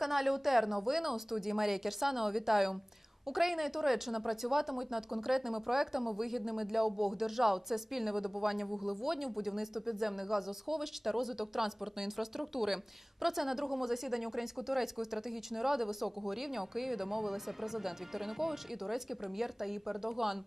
телеканалі УТР новини у студії Марія Кірсанова. Вітаю. Україна і Туреччина працюватимуть над конкретними проектами, вигідними для обох держав. Це спільне видобування вуглеводнів, будівництво підземних газосховищ та розвиток транспортної інфраструктури. Про це на другому засіданні Українсько-турецької стратегічної ради високого рівня у Києві домовилися президент Віктор Янукович і турецький прем'єр Таїп Ердоган.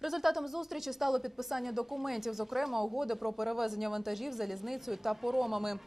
Результатом зустрічі стало підписання документів, зокрема угоди про перевезення вантажів залізницею та поромами.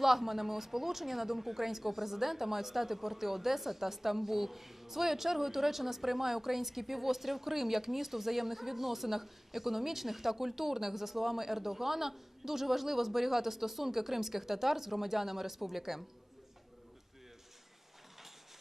Флагманами у сполученні, на думку українського президента, мають стати порти Одеса та Стамбул. Своєю чергою Туреччина сприймає український півострів Крим як місто взаємних відносинах, економічних та культурних. За словами Ердогана, дуже важливо зберігати стосунки кримських татар з громадянами республіки.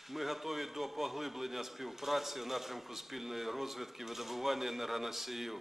Ми готові до поглиблення співпраці в напрямку спільної розвідки, видобування енергоносіїв,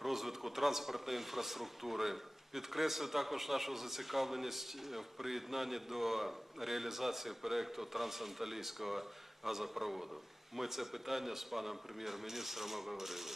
розвитку транспортної інфраструктури. Підкреслю також нашу зацікавленість в приєднанні до реалізації проєкту трансанталійського газопроводу. Ми це питання з паном прем'єр-міністром обговорили.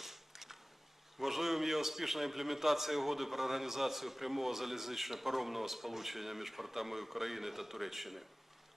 Важливим є успішна імплементація угоди про організацію прямого залізнично-паромного сполучення між портами України та Туреччини.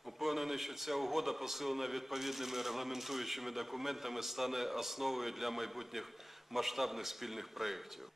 Упевнений, що ця угода, посилена відповідними регламентуючими документами, стане основою для майбутніх масштабних спільних проєктів.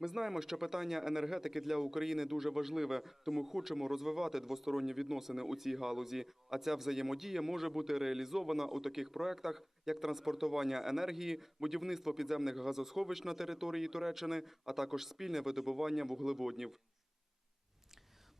Ми знаємо, що питання енергетики для України дуже важливе, тому хочемо розвивати двосторонні відносини у цій галузі. А ця взаємодія може бути реалізована у таких проектах, як транспортування енергії, будівництво підземних газосховищ на території Туреччини, а також спільне видобування вуглеводнів.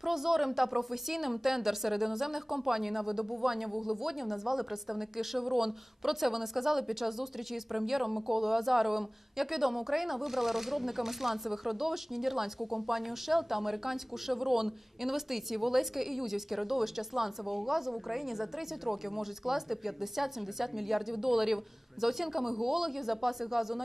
Прозорим та професійним тендер серед іноземних компаній на видобування вуглеводнів назвали представники «Шеврон». Про це вони сказали під час зустрічі із прем'єром Миколою Азаровим. Як відомо, Україна вибрала розробниками сланцевих родовищ нідерландську компанію «Шел» та американську «Шеврон». Інвестиції в Олеське і Юзівське родовище сланцевого газу в Україні за 30 років можуть скласти 50-70 мільярдів доларів. За оцінками геологів, запаси газу на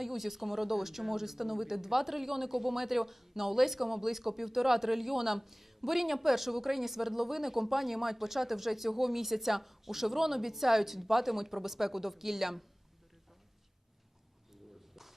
Юзівському родовищі можуть становити 2 трильйони кубометрів, на Олеському – близько півтора трильйона. Буріння першої в Україні свердловини компанії мають почати вже цього місяця. У «Шеврон» обіцяють, дбатимуть про безпеку довкілля.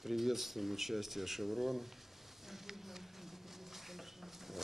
Приветствуем участие «Шеврон»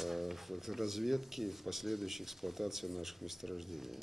э, в разведке и в последующей эксплуатации наших месторождений.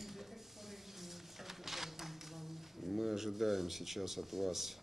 Мы ожидаем сейчас от вас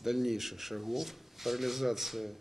дальнейших шагов по реализации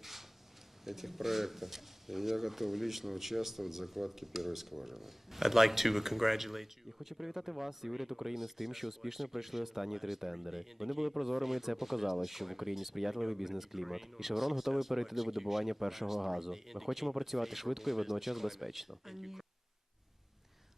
этих проектов. Я готов лично участвовать в закладке первой скважины. I'd like to congratulate you. Я хочу привітати вас і уряд України з тим, що успішно пройшли останні три тендери. Вони були прозорими, і це показало, що в Україні сприятливий бізнес-клімат. І Шеврон готовий перейти до видобування першого газу. Ми хочемо працювати швидко і водночас безпечно.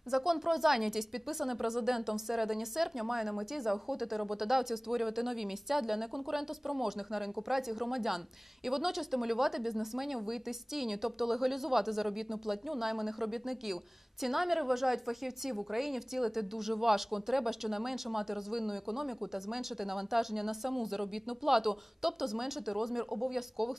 Закон про зайнятість, підписаний президентом всередині серпня, має на меті заохотити роботодавців створювати нові місця для неконкурентоспроможних на ринку праці громадян і водночас стимулювати бізнесменів вийти з тіні, тобто легалізувати заробітну платню найманих робітників. Ці наміри вважають фахівці в Україні втілити дуже важко. Треба щонайменше мати розвинну економіку та зменшити навантаження на саму заробітну плату, тобто зменшити розмір обов'язкових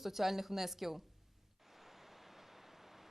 соціальних внесків.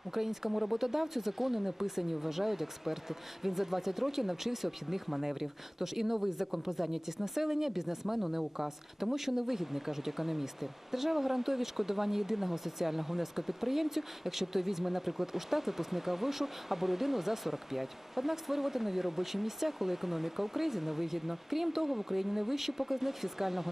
Українському роботодавцю закони не писані, вважають експерти. Він за 20 років навчився обхідних маневрів. Тож і новий закон про зайнятість населення бізнесмену не указ, тому що невигідний, кажуть економісти. Держава гарантує відшкодування єдиного соціального внеску підприємцю, якщо той візьме, наприклад, у штат випускника вишу або людину за 45. Однак створювати нові робочі місця, коли економіка у кризі, невигідно. Крім того, в Україні найвищий показник фіскального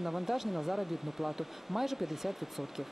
навантаження на заробітну плату майже 50%.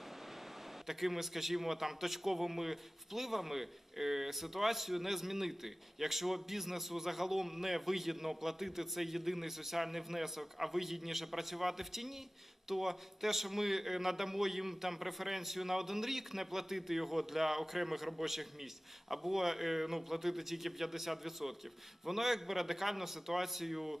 Такими, скажімо, там точковими впливами е, ситуацію не змінити. Якщо бізнесу загалом не вигідно платити цей єдиний соціальний внесок, а вигідніше працювати в тіні, то те, що ми е, надамо їм там преференцію на один рік, не платити його для окремих робочих місць, або е, ну платити тільки 50%, воно якби радикально ситуацію,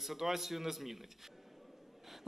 ситуацію не змінить.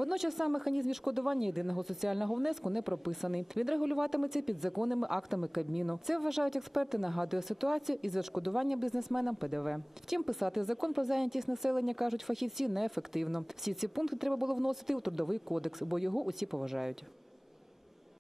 Водночас сам механізм відшкодування єдиного соціального внеску не прописаний. Він регулюватиметься підзаконними актами Кабміну. Це вважають експерти, нагадує ситуацію із відшкодуванням бізнесменам ПДВ. Втім, писати закон про зайнятість населення кажуть фахівці неефективно. Всі ці пункти треба було вносити у трудовий кодекс, бо його усі поважають.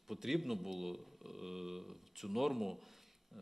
потрібно було е, цю норму е,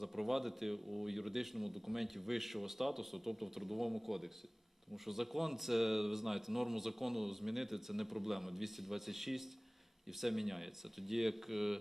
запровадити у юридичному документі вищого статусу, тобто в трудовому кодексі. Тому що закон, це ви знаєте, норму закону змінити це не проблема. 226 і все міняється. Тоді як е,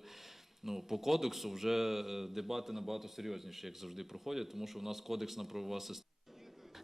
ну, по кодексу вже е, дебати набагато серйозніші, як завжди проходять, тому що в нас кодексна правова система.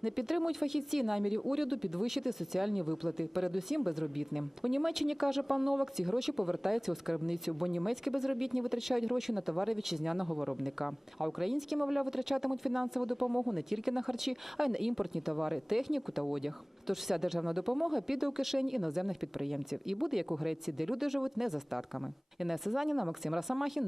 Не підтримують фахівці намірів уряду підвищити соціальні виплати, передусім безробітним. У Німеччині каже пан Новак, ці гроші повертаються у скарбницю, бо німецькі безробітні витрачають гроші на товари вітчизняного виробника. А українські, мовляв, витрачатимуть фінансову допомогу не тільки на харчі, а й на імпортні товари, техніку та одяг. Тож вся державна допомога піде у кишені іноземних підприємців і буде як у Греції, де люди живуть не за статками. Інеса Заніна, Максим Расамахін,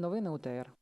новини УТР.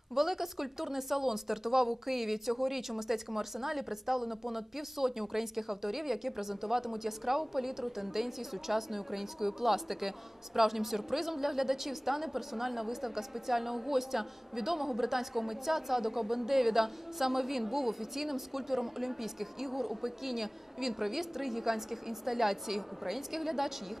Великий скульптурний салон стартував у Києві. Цьогоріч у мистецькому арсеналі представлено понад півсотні українських авторів, які презентуватимуть яскраву палітру тенденцій сучасної української пластики. Справжнім сюрпризом для глядачів стане персональна виставка спеціального гостя відомого британського митця Цадока Бендевіда. Саме він був офіційним скульптором Олімпійських ігор у Пекіні. Він привіз три гігантських інсталяції. Український глядач їх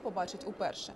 побачить уперше.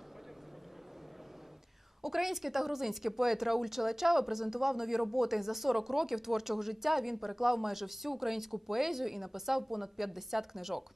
Український та грузинський поет Рауль Челачава презентував нові роботи. За 40 років творчого життя він переклав майже всю українську поезію і написав понад 50 книжок.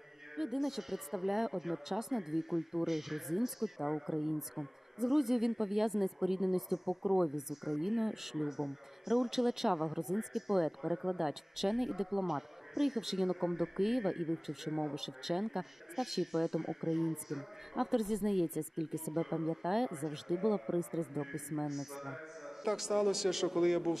Людина, що представляє одночасно дві культури грузинську та українську. З Грузією він пов'язаний з порідненістю по крові з Україною шлюбом. Рауль Челачава, грузинський поет, перекладач, вчений і дипломат. Приїхавши юнаком до Києва і вивчивши мову Шевченка, ставши й поетом українським. Автор зізнається, скільки себе пам'ятає, завжди була пристрасть до письменництва. Так сталося, що коли я був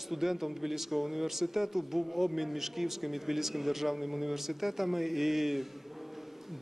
студентом Тбіліського університету, був обмін між Київським і Тбіліським державними університетами, і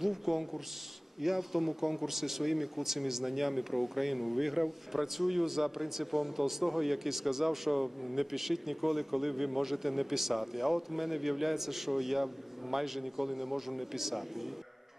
був конкурс. Я в тому конкурсі своїми куцими знаннями про Україну виграв. Працюю за принципом Толстого, який сказав, що не пишіть ніколи, коли ви можете не писати. А от в мене виявляється, що я майже ніколи не можу не писати.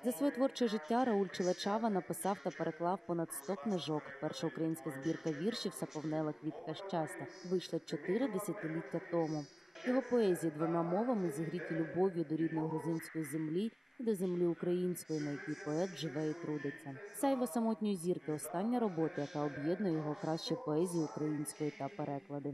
За своє творче життя Рауль Челачава написав та переклав понад 100 книжок. Перша українська збірка віршів Саповнела квітка щастя вийшла чотири десятиліття тому. Його поезії двома мовами зігріті любов'ю до рідної грузинської землі до землі української, на якій поет живе і трудиться. Сайва самотньої зірки остання робота, яка об'єднує його кращі поезії української та переклади.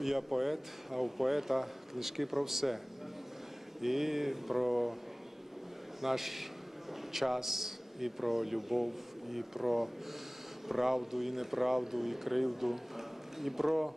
Я поет, а у поета книжки про все. І про наш час, і про любов, і про правду, і неправду, і кривду, і про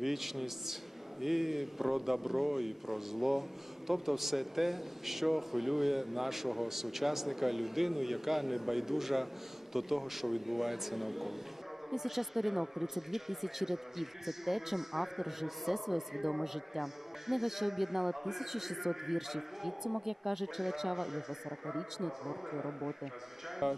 вічність, і про добро, і про зло. Тобто все те, що хвилює нашого сучасника, людину, яка не байдужа до того, що відбувається навколо. Тисяча сторінок, 32 тисячі рядків. Це те, чим автор жив все своє свідоме життя. Книга, що об'єднала 1600 віршів. Підсумок, як каже Челачава, його 40-річної творчої роботи.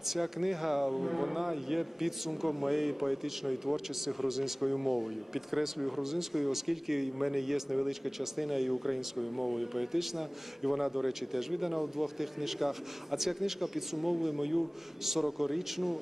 Ця книга вона є підсумком моєї поетичної творчості грузинською мовою. Підкреслюю грузинською, оскільки в мене є невеличка частина і українською мовою поетична, і вона, до речі, теж видана у двох тих книжках. А ця книжка підсумовує мою 40-річну,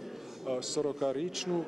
е, 40-річну е,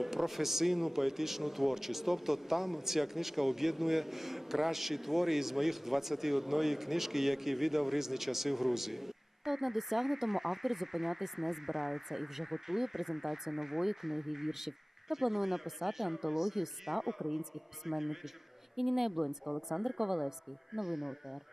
професійну поетичну творчість. Тобто там ця книжка об'єднує кращі твори із моїх 21 книжки, які видав різні часи в Грузії. Та от на досягнутому автор зупинятись не збирається і вже готує презентацію нової книги віршів та планує написати антологію 100 українських письменників. Яніна Яблонська, Олександр Ковалевський. Новини УТР.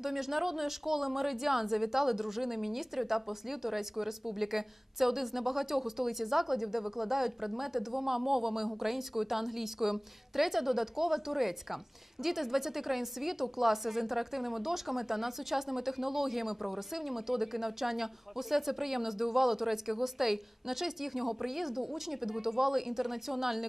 До міжнародної школи Меридіан завітали дружини міністрів та послів Турецької республіки. Це один з небагатьох у столиці закладів, де викладають предмети двома мовами українською та англійською. Третя додаткова турецька. Діти з 20 країн світу, класи з інтерактивними дошками та надсучасними технологіями, прогресивні методики навчання. Усе це приємно здивувало турецьких гостей. На честь їхнього приїзду учні підготували інтернаціональний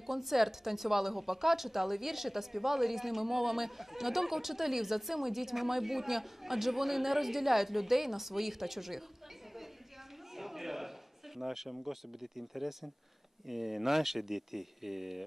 концерт, танцювали гопака, читали вірші та співали різними мовами. На думку вчителів, за цими дітьми майбутнє, адже вони не розділяють людей на своїх та чужих. Нашим гостям буде інтересен і наші діти,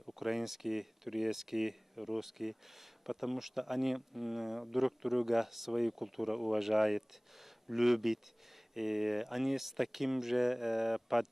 українські, турецькі, русські, потому что они м, друг друга свою культуру уважают, любят. И они с таким же под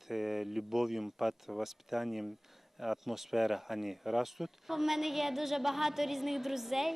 любовью, под воспитанием атмосфера они растут. У мене є дуже багато різних друзей,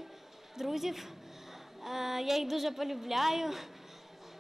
друзів. Е, Я їх дуже полюбляю.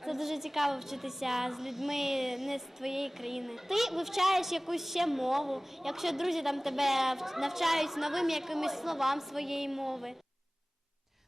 Це дуже цікаво вчитися з людьми не з твоєї країни. Ти вивчаєш якусь ще мову, якщо друзі там тебе навчають новим якимось словам своєї мови.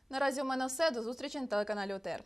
Наразі у мене все. До зустрічі на телеканалі ОТР.